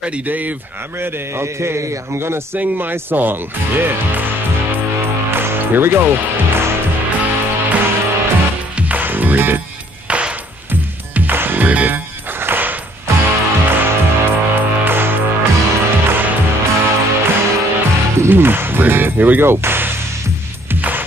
Ready, Dave? I'm ready. Okay, I'm gonna sing my song. Yeah. Here we go. Ribbit. Ribbit. Ribbit. Here we go.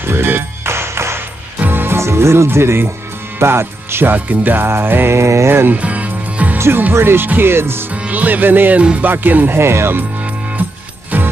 Ribbit. It's a little ditty about Chuck and Diane. Two British kids living in Buckingham.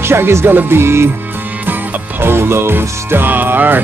Chuck is gonna be a polo star.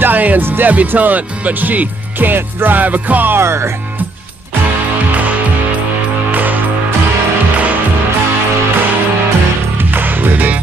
Diane's debutante, but she can't drive a car.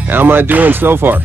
How am I doing so far?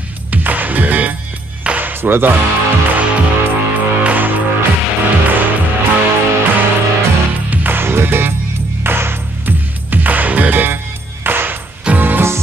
That's what I thought.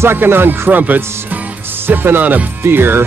Sucking on crumpets, sipping on a beer.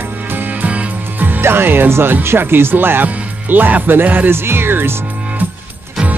Diane's on Chucky's lap, laughing at his ears.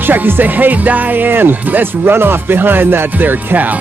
Chucky say, Hey Diane, let's run off behind that there cow.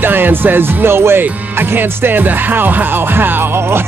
Diane says, No way, I can't stand a how, how, how.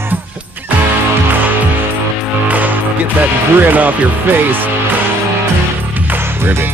Get that grin off your face. Ribbit.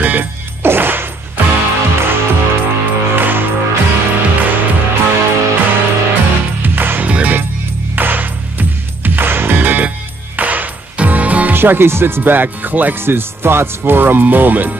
Ribbit. Chucky sits back, collects his thoughts for a moment.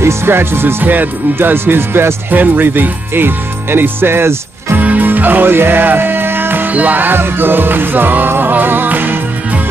He scratches his head and does his best Henry VIII, and he says, Oh yeah, life goes on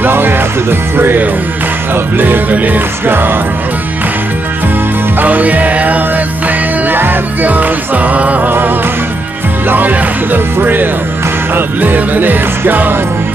long after the thrill of living is gone. Oh yeah, life goes on long after the thrill of living is gone.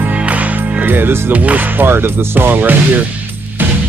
Okay, this is the worst part of the song right here.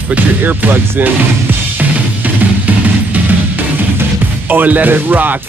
Put your earplugs in. Oh, let it rock.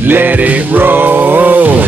Let it roll.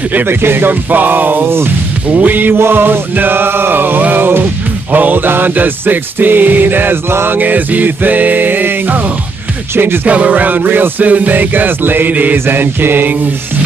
If the kingdom falls, we won't know. Hold on to 16 as long as you think. Oh, changes come around real soon, make us ladies and kings.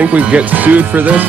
Think we get sued for this?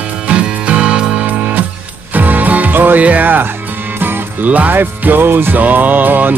Oh, yeah. Life goes on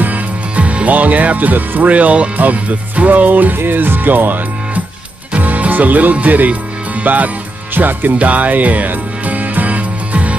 long after the thrill of the throne is gone. It's a little ditty about Chuck and Diane.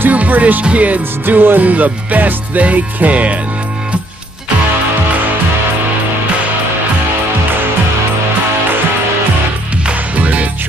Two British kids doing the best they can.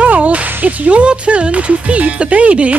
Charles, it's your turn to feed the baby.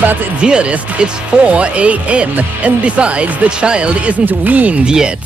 But dearest, it's 4 a.m. And besides, the child isn't weaned yet.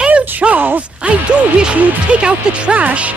Oh, Charles, I do wish you'd take out the trash.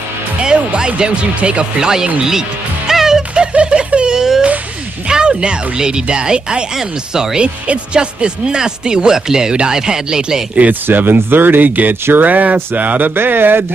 Oh, why don't you take a flying leap? Oh, now, now, Lady Di, I am sorry. It's just this nasty workload I've had lately. It's 7:30. Get your ass out of bed.